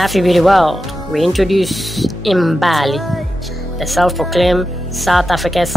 Afribeauty World, we introduce Mbali, the self-proclaimed South Africa's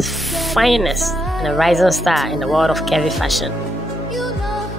finest and a rising star in the world of curvy fashion.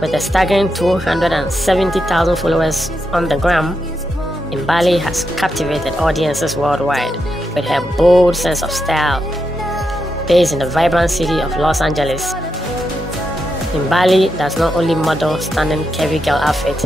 With a staggering 270,000 followers on the gram, Mbali has captivated audiences worldwide with her bold sense of style. Based in the vibrant city of Los Angeles, Mbali does not only model stunning curvy girl outfit,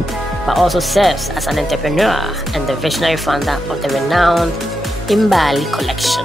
but also serves as an entrepreneur and the visionary founder of the renowned Mbali collection.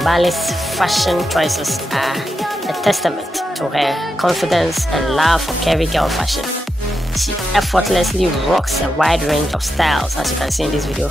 Mbali's fashion choices are a testament to her confidence and love for curvy girl fashion. She effortlessly rocks a wide range of styles, as you can see in this video,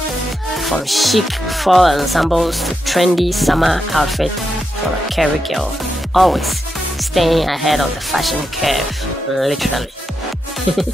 from chic fall ensembles to trendy summer outfits for a curvy girl, always staying ahead of the fashion curve, literally.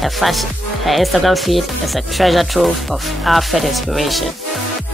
her fashion, her Instagram feed is a treasure trove of outfit inspiration,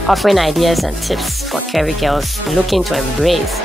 offering ideas and tips for curvy girls looking to embrace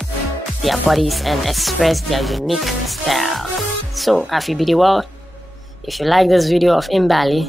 their bodies and express their unique style. So, Afribeauty World, if you like this video of Mbali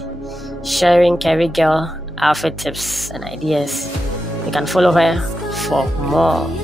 sharing curvy girl outfit tips and ideas, you can follow her for more.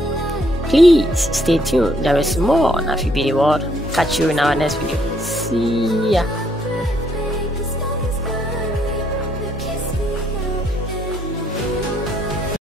Please stay tuned. There is more on Afi World. Catch you in our next video. See ya.